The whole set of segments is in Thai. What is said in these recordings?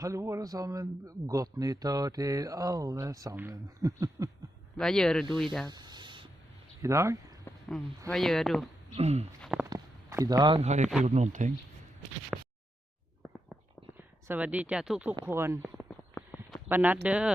Hallo alle sammen. Godt nyttår til alle sammen. Hva gjør du i dag? I dag? Mm. Hva gjør du? I dag har jeg ikke gjort noen ting. สวัสดีจ้าทุกทุกๆคนวันนัดเด้อ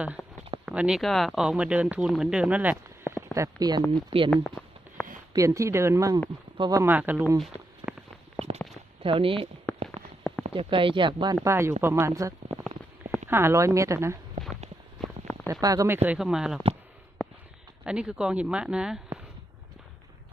วันนี้ก็ออกมาเดินทูนเหมือนเดิมนั่นแหละ แต่เปลี่ยนเปลี่ยนเปลี่ยนที่เดินมั่ง เพราะว่ามากับลุง แถวนี้จะไกลจากบ้านป้าอยู่ประมาณสัก ห้าร้อยเมตรอะนะ แต่ป้าก็ไม่เคยเข้ามาหรอก อันนี้คือกองหิมะนะ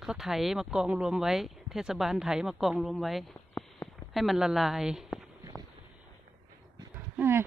เขาไถมากองรวมไว้ เทศบาลไถมากองรวมไว้ ให้มันละลาย Nej,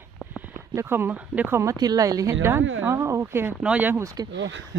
det kommer, det kommer till lägenheten. Ja, ja, ja. Ja, okej. Nå, jag husker.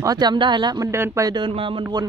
อ๋อจำได้แล้วมันเดินไปเดินมามันวน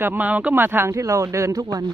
กลับมามันก็มาทางที่เราเดินทุกวัน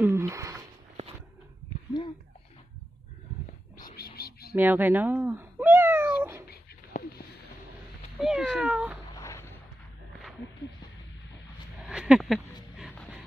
อืม แมวใครเนาะแมวแมว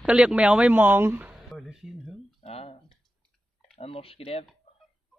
เขาเรียกแมวไม่มอง Veldig fin hund. Ja. En norsk rev.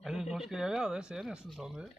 Er det norsk rev? Ja, det ser nesten sånn ut.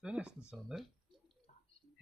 Ser nesten sånn ut.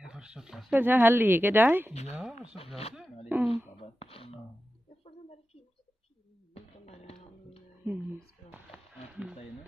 Jeg var så glad. ก็จะหันหลีก็ได้ Ja, jeg var så glad. du. Den er litt Mm. uskada. Men, uh, อืม den knytter seg inn i.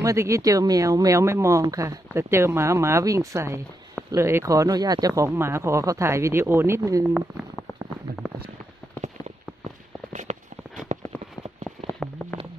เมื่อกี้เจอแมวแมวไม่มองค่ะ แต่เจอหมาหมาวิ่งใส่ เลยขออนุญาตเจ้าของหมาขอเขาถ่ายวิดีโอนิดนึง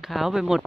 ขาวไปหมด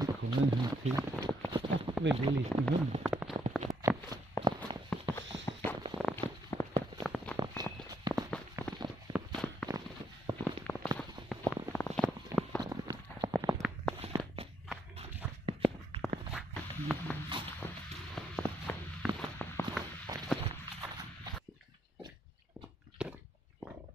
Det kommer en hund til. Ja, Veldig liten hund.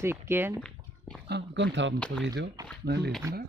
Sikken. Ja, du kan ta den på video. Den er liten der.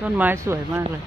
ต้นไม้สวยมากเลย